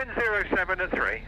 wind 07 at 3.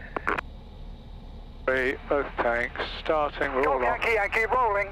Three, both tanks, starting, we're all on. Yankee, Yankee, rolling.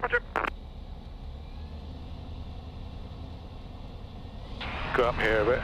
Roger. Go up here a bit.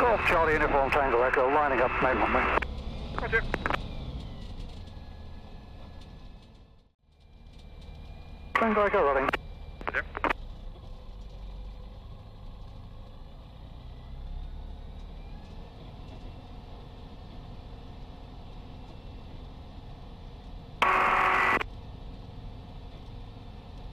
Golf Charlie Uniform Tango Echo lining up main runway. Roger. Tango Echo rolling. Roger.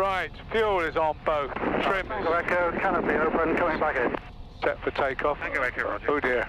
Right, fuel is on both. Trim Tango Echo, canopy open, coming back in. set for takeoff. Tango Echo, roger. Oh dear.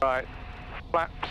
Right, flaps.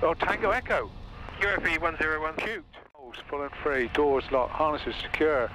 Oh, Tango Echo. QFE 101. Cute. Holes full and free, doors locked, harnesses secure.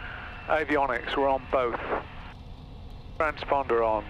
Avionics, we're on both. Transponder on.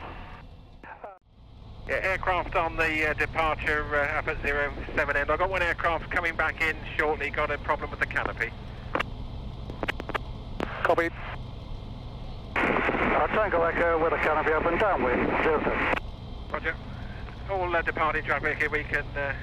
Yeah, aircraft on the uh, departure uh, up at 07 end. I've got one aircraft coming back in shortly, got a problem with the canopy. Copy. Uh, Tango Echo with a canopy open, downwind, 07. Roger. All uh, departing traffic here, we can uh,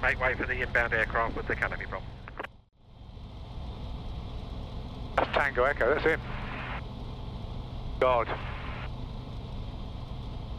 make way for the inbound aircraft with the canopy problem. That's Tango Echo, that's him. God.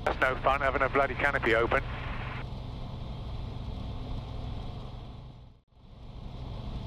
That's no fun having a bloody canopy open.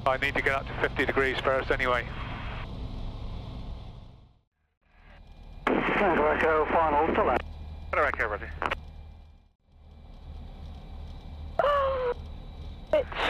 I need to get up to 50 degrees first anyway. Tango Echo, final to land. Tango Echo, roger.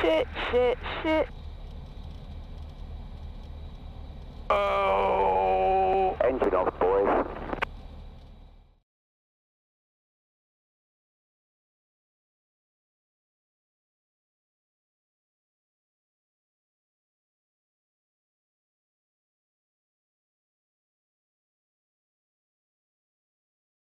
Shit, shit, shit,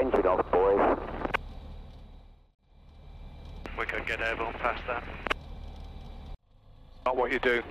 Engine off, boys. We could get airborne past that. Not what you do.